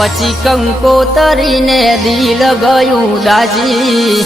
વચી કંકોતરીને દિલ ગયું દાજી.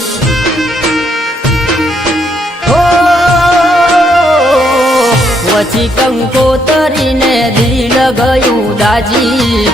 પછી કંકો તરીને દિલ ગયું દાજી.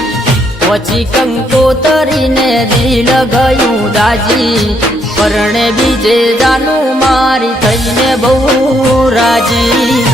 વચી કંકોતરીને દિલ ગયું દાજી. પરણે બીજે જાનું મારી થઈને બહુ રાજી.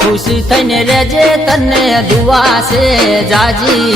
ખુશ થઈને રેજે તને દુવા છે જાજી.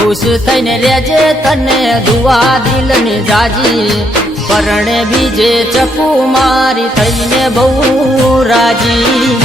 ખુશ થઈને રેજે તને દુવા દિલની જાજી. પરણે બીજે ચકુ મારી થઈને બહુ રાજી.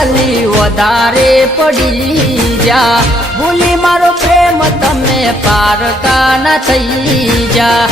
અલી વધારે પડી જા. ભૂલી મારો પ્રેમ, તમે પારકા ના થઈ જા.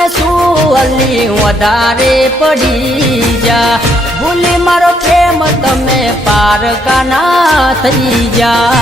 હલી વધારે પડી જા. ભૂલી મારો પ્રેમ તમે પારકા ના થઈ જા.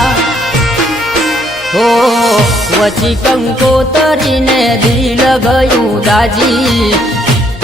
હો, વચી કંકોતરીને દિલ ગયું દાજી.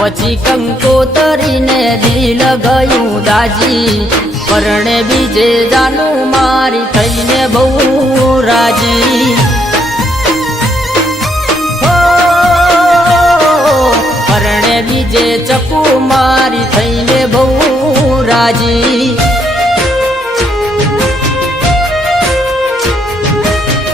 વચી કંકોતરીને દિલ ગયું દાજી. પરણે બીજે જાનું મારી થઈને બહુ રાજી. રાજી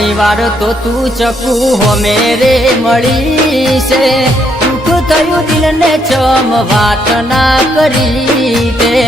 ઘણી વાર તો તું ચકુ હો મેરે મળી દુઃખ થયું દિલને ચમ વાત ના કરી તે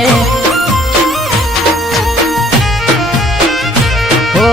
હો,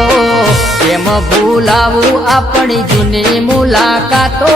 કેમ ભૂલાવું આપણી જૂની મુલાકાતો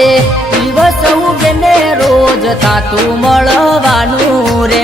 એ? દિવસ ઉગને રોજ થાતું મળવાનું રે.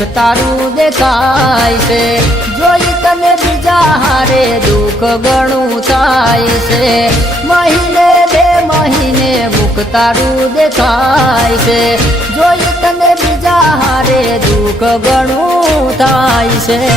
મહિને તારું દેખાય છે. જોઈ તને બીજા હારે દુઃખ ગણું થાય છે. મહિને બે મહિને મુખ તારું દેખાય છે. જોઈ તને બીજા હારે દુઃખ ગણું થાય છે.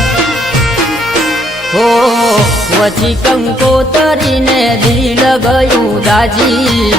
હો, વચી કંકોતરીને દિલ ગયું દાજી.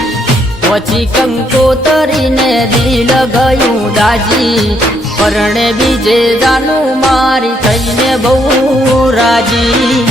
વચી કંકોતરીને દિલ ગયું દાજી. પરણે બીજે જાનું મારી થઈને બહુ રાજી.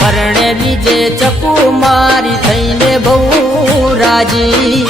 પરણે બીજે ચકુ મારી થઈને બહુ રાજી.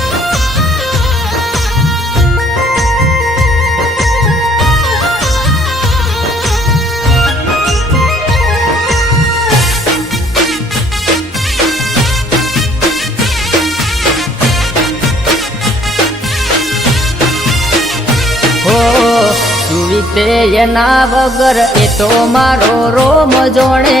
સુવીતે એના વગર એ તો મારો રોમ જોણે.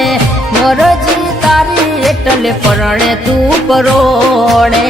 મોરજી તારી એટલે પરણે તું પરોણે.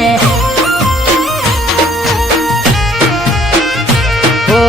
હો,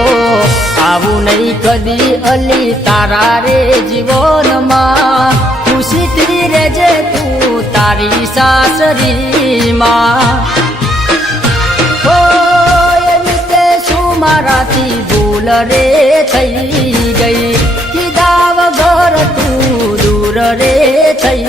આવું નહીં કદી અલી તારા રે જીવનમાં. ખુશીથી રેજે તું તારી સાસરીમાં. ભૂલ રે થઈ ગઈ. કીધા વગર તું દૂર રે થઈ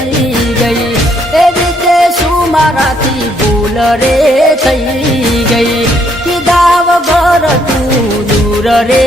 ગઈ. એ રીતે શું મારાથી ભૂલ રે થઈ ગઈ. કીધા વગર તું દૂર રે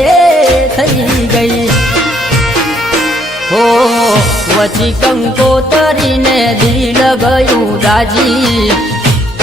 થઈ ગઈ. હો, વચી કંકોતરીને દિલ ગયું દાજી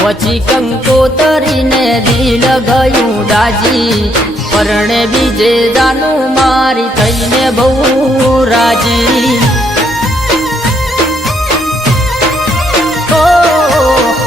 વચી કંકોતરીને દિલ ગયું દાજી. પરણે બીજે દાનું મારી થઈને બહુ રાજી.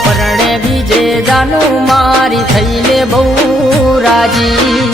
પરણે બીજે દાનું મારી થઈને બહુ રાજી.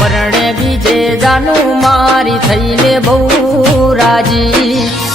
પરણે બીજે દાનું મારી થઈને બહુ રાજી.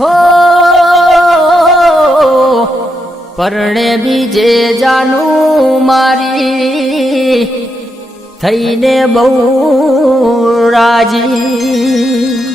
હો પરણે બીજે જાનું મારી થઈને બહુ રાજી.